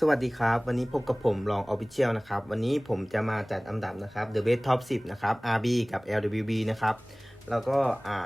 สวัสดีครับ วันนี้พบกับผมลองออฟฟิเชียลนะครับ วันนี้ผมจะมาจัดอันดับนะครับ The Best Top 10 นะครับ RB กับ LWB นะครับ แล้วก็อ่า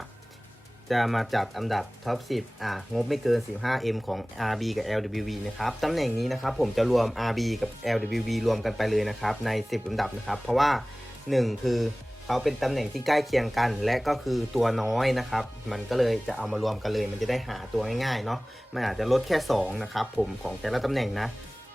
จะมาจัดอันดับท็อป10 อ่างบไม่เกิน 15M ของ RB กับ LWB นะครับตำแหน่งนี้นะครับผมจะรวม RB กับ LWB รวมกันไปเลยนะครับ ใน 10อันดับนะครับ เพราะว่า 1 คือเขาเป็นตำแหน่งที่ใกล้เคียงกัน และก็คือตัวน้อยนะครับ มันก็เลยจะเอามารวมกันเลย มันจะได้หาตัวง่ายๆเนาะมันอาจจะลดแค่ 2 นะครับผมของแต่ละตำแหน่งนะ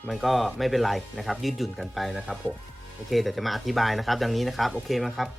มันก็ไม่เป็นไรนะครับ ยืดหยุ่นกันไปนะครับผมโอเคเดี๋ยวจะมาอธิบายนะครับ ดังนี้นะครับโอเคไหมครับ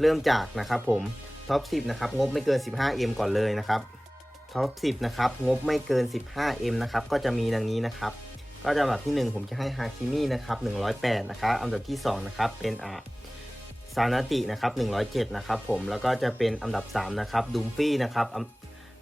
เริ่มจากนะครับผมท็อป 10 นะครับ งบไม่เกิน 15M ก่อนเลยนะครับท็อป 10 นะครับ งบไม่เกิน 15M นะครับ ก็จะมีดังนี้นะครับ ก็จะแบบที่ 1 ผมจะให้ฮาคิมินะครับ 108 นะครับ อันดับที่ 2 นะครับ เป็นอ่าซานาตินะครับ 107 นะครับผม แล้วก็จะเป็นอันดับ 3 นะครับดูมฟี่นะครับอัน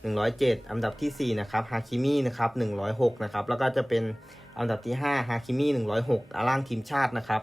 107 อันดับทีสี่ 4 นะครับฮาคิมินะครับ 106 นะครับ แล้วก็จะเป็น อันดับที่ 5 ฮาคิมิ106อาร่างทีมชาตินะครับ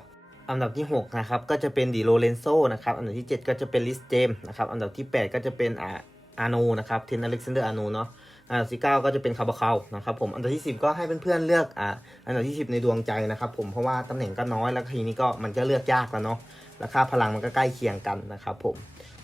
อันดับที่ 6 นะครับ ก็จะเป็นดิโลเรนโซนะครับ อันดับที่ 7 ก็จะเป็นลิสเจมนะครับ อันดับที่ 8 ก็จะเป็นอาอาโนนะครับเทนอเล็กซานเดอร์อาโนเนาะ อันดับที่ 9 ก็จะเป็นคาร์บาคานะครับผม อันดับที่ 10 ก็ให้เพื่อนๆเลือกอ่าอันดับที่ 10 ในดวงใจนะครับผม เพราะว่าตำแหน่งก็น้อย แล้วทีนี้ก็มันก็เลือกยากแล้วเนาะ ราคาพลังมันก็ใกล้เคียงกันนะครับผม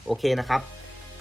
โอเคนะครับ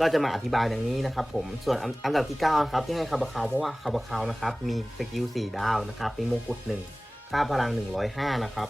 ก็จะมาอธิบายอย่างนี้นะครับผมส่วนอันดับที่9ครับที่ให้คาร์บาคาลเพราะว่าคาร์บาคาลนะครับมีสกิล4ดาวนะครับมีมงกุฎ1ค่าพลัง 105 นะครับ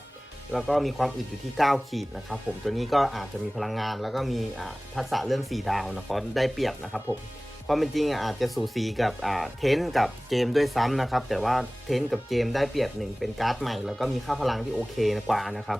แล้วก็มีความอึดอยู่ที่ 9 ขีดนะครับผมตัวนี้ก็อาจจะมีพลังงาน แล้วก็มีทักษะเรื่อง 4 ดาวนะครับได้เปรียบนะครับผมความเป็นจริงอาจจะสูสีกับเทนกับเจมด้วยซ้ำนะครับแต่ว่าเทนกับเจมได้เปรียบหนึ่งเป็นการ์ดใหม่ แล้วก็มีค่าพลังที่โอเคกว่านะครับ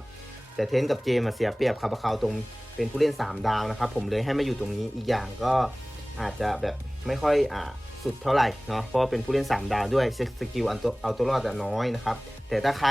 แต่เทนกับเจมอะเสียเปรียบคาบาคาวตรงเป็นผู้เล่น 3 ดาวนะครับ ผมเลยให้มาอยู่ตรงนี้อีกอย่างก็อาจจะแบบไม่ค่อยอ่าสุดเท่าไหร่เนาะเพราะว่าเป็นผู้เล่น 3 ดาวด้วยสกิลอันตัวเอาตัวรอดแต่น้อยนะครับ แต่ถ้าใคร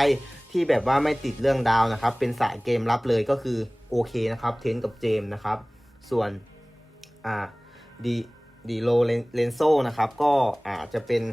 ที่แบบว่าไม่ติดเรื่องดาวนะครับ เป็นสายเกมรับเลยก็คือโอเคนะครับเทนกับเจมนะครับ ส่วนอ่าดีดีโลเลนโซนะครับ ก็อาจจะเป็น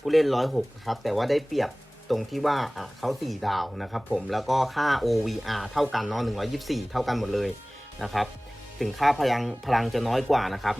ผู้เล่น 106 นะครับ แต่ว่าได้เปรียบ ตรงที่ว่าอ่าเขา4 ดาวนะครับผมแล้วก็ค่า OVR เท่ากันเนาะ124 เท่ากันหมดเลยนะครับถึงค่าพลังพลังจะน้อยกว่านะครับ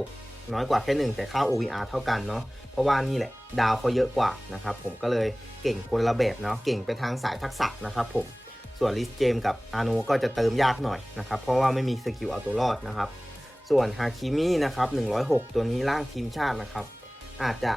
106 น้อยกว่าแค่ 1 แต่ค่า OVR เท่ากันเนาะเพราะว่านี่แหละดาวเขาเยอะกว่านะครับผมก็เลยเก่งคนละแบบเนาะเก่งไปทางสายทักษะนะครับผมส่วนลิสเจมกับอาโนก็จะเติมยากหน่อยนะครับเพราะว่าไม่มีสกิลเอาตัวรอดนะครับส่วนฮาคิมินะครับ106 ตัวนี้ร่างทีมชาตินะครับอาจจะ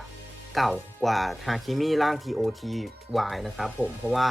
เก่ากว่าฮาคิมิร่าง TOTY นะครับผมเพราะว่า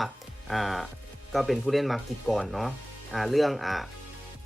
อ่าก็เป็นผู้เล่นมากิดก่อนเนาะอ่าเรื่องอ่า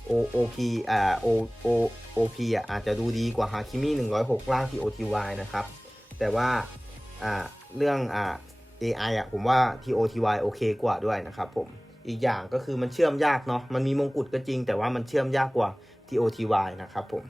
O OP อ่า O O OP อะอาจจะดูดีกว่าฮาคิมิ106 ร่าง TOTY นะครับ แต่ว่าอ่าเรื่องอ่า AI อะผมว่า TOTY โอเคกว่าด้วยนะครับผมอีกอย่างก็คือมันเชื่อมยากเนาะมันมีมงกุฎก็จริง แต่ว่ามันเชื่อมยากกว่า TOTY นะครับผม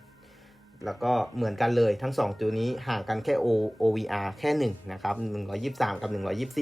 แล้วก็เหมือนกันเลยทั้ง 2 ตัวนี้ห่างกันแค่ O OVR แค่ 1 นะครับ 123 กับ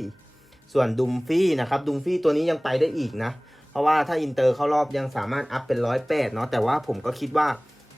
124 ส่วนดุมฟี่นะครับดุมฟี่ตัวนี้ยังไปได้อีกนะ เพราะว่าถ้าอินเตอร์เข้ารอบยังสามารถอัพเป็น 108 เนาะแต่ว่าผมก็คิดว่า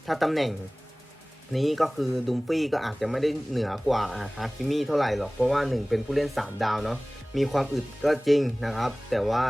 ถ้าตำแหน่งนี้ก็คือดุมฟี่ก็อาจจะไม่ได้เหนือกว่าฮาคิมิเท่าไหร่หรอก เพราะว่าหนึ่งเป็นผู้เล่น 3 ดาวเนาะมีความอึดก็จริงนะครับ แต่ว่า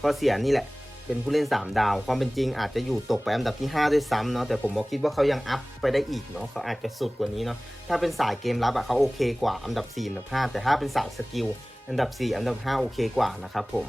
ข้อเสียนี่แหละ เป็นผู้เล่น 3 ดาว ความเป็นจริงอาจจะอยู่ตกไปอันดับที่ 5 ด้วยซ้ำเนาะแต่ผมบอกคิดว่าเขายังอัพไปได้อีกเนาะเขาอาจจะสุดกว่านี้เนาะถ้าเป็นสายเกมรับอะเขาโอเคกว่าอันดับ 4 อันดับ 5 แต่ถ้าเป็นสายสกิลอันดับ 4 อันดับ 5 โอเคกว่านะครับผม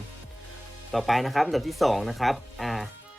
ต่อไปนะครับอันดับที่ 2 นะครับอ่า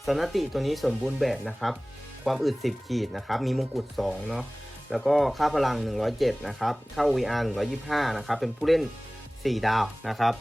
สนติตัวนี้สมบูรณ์แบบนะครับ ความอึด 10 ขีดนะครับมีมงกุฎ2เนาะแล้วก็ค่าพลัง 107 นะครับ ค่า OVR 125 นะครับ เป็นผู้เล่น 4 ดาวนะครับ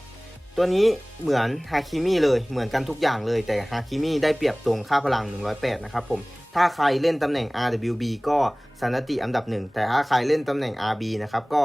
ตัวนี้เหมือนฮาคิมิเลยเหมือนกันทุกอย่างเลยแต่ฮาคิมิได้เปรียบตรงค่าพลัง 108 นะครับผม ถ้าใครเล่นตำแหน่ง RWB ก็ซานติอันดับ 1 แต่ถ้าใครเล่นตำแหน่ง RB นะครับก็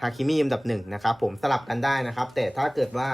ฮาคิมิอันดับ 1 นะครับผมสลับกันได้นะครับ แต่ถ้าเกิดว่า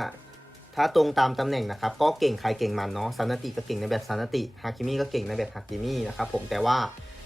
ถ้าตรงตามตำแหน่งนะครับก็เก่งใครเก่งมันเนาะซานติก็เก่งในแบบซานติฮาคิมิก็เก่งในแบบฮาคิมินะครับผมแต่ว่า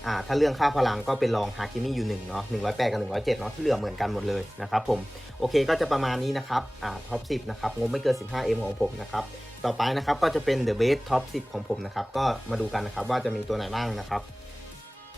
อ่าถ้าเรื่องค่าพลังก็เป็นรองฮาคิมิอยู่หนึ่งเนาะ108กับ107เนาะที่เหลือเหมือนกันหมดเลยนะครับผมโอเคก็จะประมาณนี้นะครับอ่าท็อป10นะครับงบไม่เกิน 15M ของผมนะครับต่อไปนะครับก็จะเป็น The Best Top 10 ของผมนะครับ ก็มาดูกันนะครับว่าจะมีตัวไหนบ้างนะครับ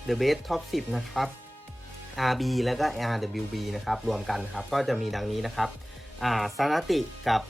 The Best Top 10 นะครับ RB แล้วก็ RWB นะครับ รวมกันนะครับ ก็จะมีดังนี้นะครับ อ่าซานติกับ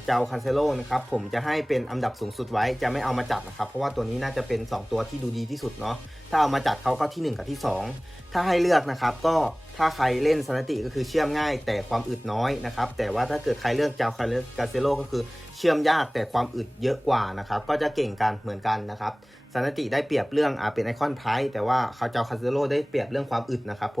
เจ้าคันเซโลนะครับผมจะให้เป็นอันดับสูงสุดไว้จะไม่เอามาจัดนะครับ เพราะว่าตัวนี้น่าจะเป็น 2 ตัวที่ดูดีที่สุดเนาะถ้าเอามาจัดเขาก็ทีหนึ่1 กับที่ 2 ถ้าให้เลือกนะครับก็ถ้าใครเล่นสนติก็คือเชื่อมง่าย แต่ความอึดน้อยนะครับแต่ว่าถ้าเกิดใครเลือกเจ้าคันเซโลก็คือเชื่อมยากแต่ความอึดเยอะกว่านะครับก็จะเก่งกันเหมือนกันนะครับสนติได้เปรียบเรื่องอ่าเป็นไอคอนไพร์แต่ว่าเขาเจ้าคันเซโลได้เปรียบเรื่องความอึดนะครับผ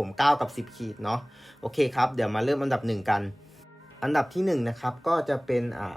ม 9 กับ 10 ขีดเนาะโอเคครับเดี๋ยวมาเริ่มอันดับ 1 กัน อันดับที่1นะครับก็จะเป็นอ่า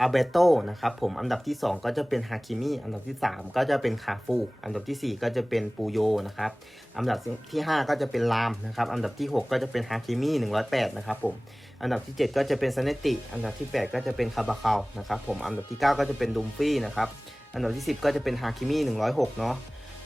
อาเบโตนะครับผมอันดับที่ 2 ก็จะเป็นฮาคิมิอันดับที่ 3 ก็จะเป็นคาฟู อันดับทีสี่4 ก็จะเป็นปูโยนะครับอันดับที่ 5 ก็จะเป็นลามนะครับอันดับที่ 6 ก็จะเป็นฮาคิมิ108นะครับผมอันดับที่ 7 ก็จะเป็นซนติ อันดับที่ 8 ก็จะเป็นคาบาคาวนะครับผมอันดับที่ 9 ก็จะเป็นดุมฟี่นะครับอันดับที่ 10 ก็จะเป็นฮาคิมิ106เนาะ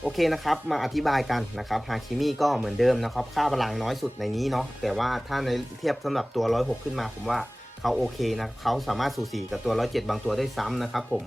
โอเคนะครับ มาอธิบายกันนะครับฮาคิมิก็เหมือนเดิมนะครับ ค่าพลังน้อยสุดในนี้เนาะแต่ว่าถ้าในเทียบสำหรับตัว 106 ขึ้นมา ผมว่าเขาโอเคนะเขาสามารถสูสีกับตัว 107 บางตัวได้ซ้ำนะครับผม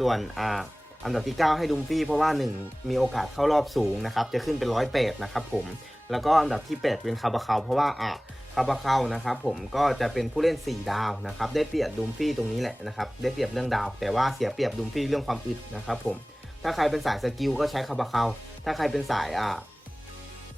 ส่วนอ่าอันดับที่ 9 ให้ดุมฟี่เพราะว่า 1 มีโอกาสเข้ารอบสูงนะครับจะขึ้นเป็น 108 นะครับผมแล้วก็อันดับที่ 8 เป็นคาบาคาเพราะว่าอะคาบาคานะครับผมก็จะเป็นผู้เล่น 4 ดาวนะครับได้เปรียบดุมฟี่ตรงนี้แหละนะครับได้เปรียบเรื่องดาว แต่ว่าเสียเปรียบดุมฟี่เรื่องความอึดนะครับผม ถ้าใครเป็นสายสกิลก็ใช้คาบาคาถ้าใครเป็นสายอ่า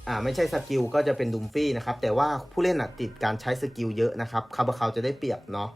อ่าไม่ใช่สกิลก็จะเป็นดุมฟี่นะครับ แต่ว่าผู้เล่นอะติดการใช้สกิลเยอะนะครับคาบาคาจะได้เปรียบเนาะ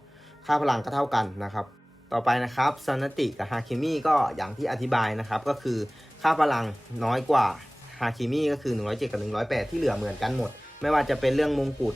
ค่าพลังก็เท่ากันนะครับ ต่อไปนะครับซานติกับฮาคิมิก็อย่างที่อธิบายนะครับ ก็คือค่าพลังน้อยกว่าฮาคิมิก็คือ 107 กับ 108 ที่เหลือเหมือนกันหมด ไม่ว่าจะเป็นเรื่องมงกุฎ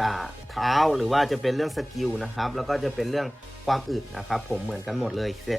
กับเท้าหรือว่าจะเป็นเรื่องสกิลนะครับ แล้วก็จะเป็นเรื่องความอึดนะครับ ผมเหมือนกันหมดเลยเสีย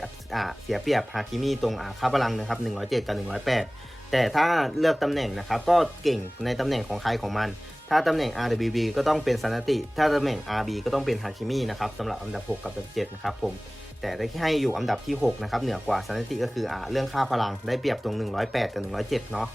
เสียเปรียบฮาคิมิตรงค่าพลังนะครับ 107 กับ 108 แต่ถ้าเลือกตำแหน่งนะครับ ก็เก่งในตำแหน่งของใครของมัน ถ้าตำแหน่ง RWB ก็ต้องเป็นซานติ ถ้าตำแหน่ง RB ก็ต้องเป็นฮาคิมินะครับสำหรับอันดับ 6 กับอันดับ7นะครับผมแต่ได้ให้อยู่อันดับที่ 6 นะครับ เหนือกว่าซานติก็คืออเรื่องค่าพลังได้เปรียบตรง 108 กับ 107 เนาะ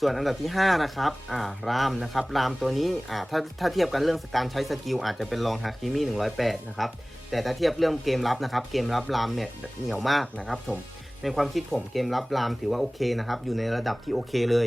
ส่วนอันดับที่ 5 นะครับอ่ารามนะครับรามตัวนี้อ่าถ้าถ้าเทียบกันเรื่องการใช้สกิลอาจจะเป็นรองฮาคิมิ108 นะครับ แต่ถ้าเทียบเรื่องเกมรับนะครับ เกมรับรามเนี่ยเหนียวมากนะครับผมในความคิดผมเกมรับรามถือว่าโอเคนะครับ อยู่ในระดับที่โอเคเลย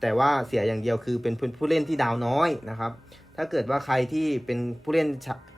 แต่ว่าเสียอย่างเดียวคือเป็นผู้เล่นที่ดาวน้อยนะครับ ถ้าเกิดว่าใครที่เป็นผู้เล่น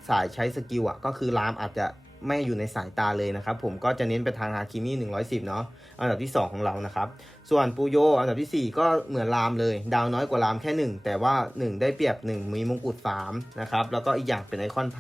สายใช้สกิลอะก็คือรามอาจจะ ไม่อยู่ในสายตาเลยนะครับ ผมก็จะเน้นไปทางฮาคิมิ110 เนาะอันดับที่ 2 ของเรานะครับ ส่วนปูโยอันดับที่ 4 ก็เหมือนรามเลย ดาวน้อยกว่ารามแค่ 1 แต่ว่า 1 ได้เปรียบ 1 มีมงกุฎ3นะครับ แล้วก็อีกอย่างเป็นไอคอนไพ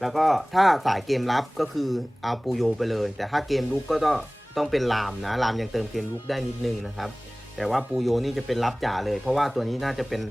แล้วก็ถ้าสายเกมรับก็คือเอาปูโยไปเลย แต่ถ้าเกมลุกก็ต้องต้องเป็นรามนะรามยังเติมเกมลุกได้นิดนึงนะครับ แต่ว่าปูโยนี่จะเป็นรับจ่าเลย เพราะว่าตัวนี้น่าจะเป็น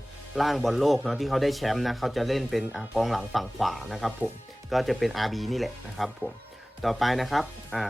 ร่างบอลโลกเนาะที่เขาได้แชมป์นะเขาจะเล่นเป็นอกองหลังฝั่งขวานะครับผม ก็จะเป็น RB นี่แหละนะครับผมต่อไปนะครับอ่า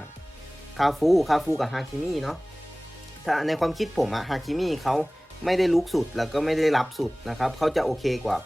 คาฟูคาฟูกับฮาคิมิเนาะถ้าในความคิดผมอะฮาคิมิเขาไม่ได้ลุกสุดแล้วก็ไม่ได้รับสุดนะครับเขาจะโอเคกว่า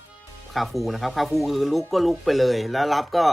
คาฟูนะครับคาฟูคือลุกก็ลุกไปเลย แล้วรับก็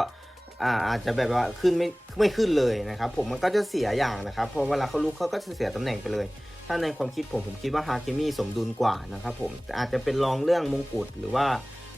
อ่าอาจจะแบบว่าขึ้นไม่ไม่ขึ้นเลยนะครับ ผมมันก็จะเสียอย่างนะครับพราะเวลาเขาลุกเขาก็จะเสียตำแหน่งไปเลย ถ้าในความคิดผมผมคิดว่าฮาคิมิสมดุลกว่านะครับผมอาจจะเป็นรองเรื่องมงกุฎหรือว่า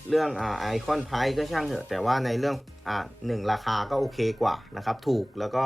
เรื่องอ่าไอคอนไพก็ช่างเถอะ แต่ว่าในเรื่องอ่าหนึ่งราคาก็โอเคกว่านะครับถูกแล้วก็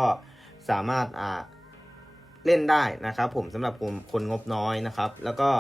สามารถอ่าเล่นได้นะครับผมสำหรับคนคนงบน้อยนะครับ แล้วก็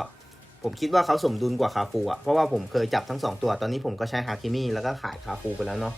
ผมคิดว่าเขาสมดุลกว่าคาฟูอะ เพราะว่าผมเคยจับทั้ง 2 ตัว ตอนนี้ผมก็ใช้ฮาคิมิแล้วก็ขายคาฟูไปแล้วเนาะ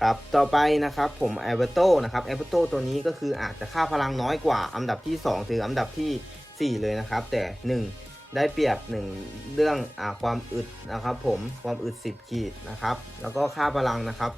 ครับ ต่อไปนะครับผมเอเวอร์โตนะครับเอเวอร์โตตัวนี้ก็คืออาจจะค่าพลังน้อยกว่า อันดับที่ 2 ถึงอันดับที่ 4 เลยนะครับ แต่ 1 ได้เปรียบ1เรื่องอาความอึดนะครับ ผมความอึด 10 ขีดนะครับ แล้วก็ค่าพลังนะครับ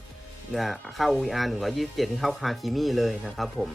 เนี่ยค่า OER 127ที่เข้าคาคิมิเลยนะครับ ผม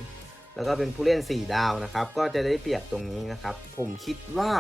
แล้วก็เป็นผู้เล่น 4 ดาวนะครับ ก็จะได้เปรียบตรงนี้นะครับ ผมคิดว่า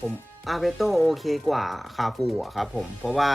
ผมอาเบโตโอเคกว่าคาฟูอะครับผมเพราะว่า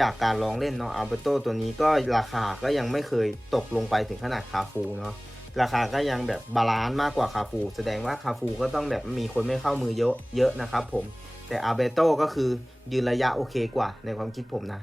จากการลองเล่นเนาะอาเบโตตัวนี้ก็ราคาก็ยังไม่เคยตกลงไปถึงขนาดคาฟูเนาะ ราคาก็ยังแบบบาลานซ์มากกว่าคาฟู แสดงว่าคาฟูก็ต้องแบบมีคนไม่เข้ามือเยอะเยอะนะครับผมแต่อาเบโตก็คือยืนระยะโอเคกว่าในความคิดผมนะ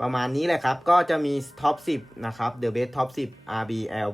ประมาณนี้แหละครับ ก็จะมีท็อป 10 นะครับ The Best Top 10 RBL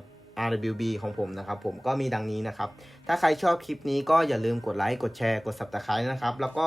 RWB ของผมนะครับผมก็มีดังนี้นะครับ ถ้าใครชอบคลิปนี้ก็อย่าลืมกดไลค์ กดแชร์ กด subscribe นะครับ แล้วก็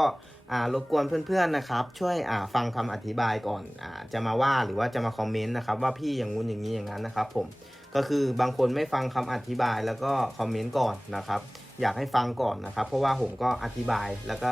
อ่ารบกวนเพื่อนๆนะครับช่วยอ่าฟังคำอธิบายก่อนอ่าจะมาว่าหรือว่าจะมาคอมเมนต์นะครับว่าพี่อย่างงู้นอย่างนี้อย่างนั้นนะครับ ผมก็คือบางคนไม่ฟังคำอธิบายแล้วก็คอมเมนต์ก่อนนะครับ อยากให้ฟังก่อนนะครับ เพราะว่าผมก็อธิบายแล้วก็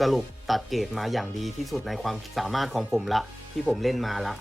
สรุปตัดเกรดมาอย่างดีที่สุดในความสามารถของผมละที่ผมเล่นมาละ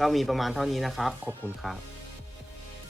ก็มีประมาณเท่านี้นะครับ ขอบคุณครับ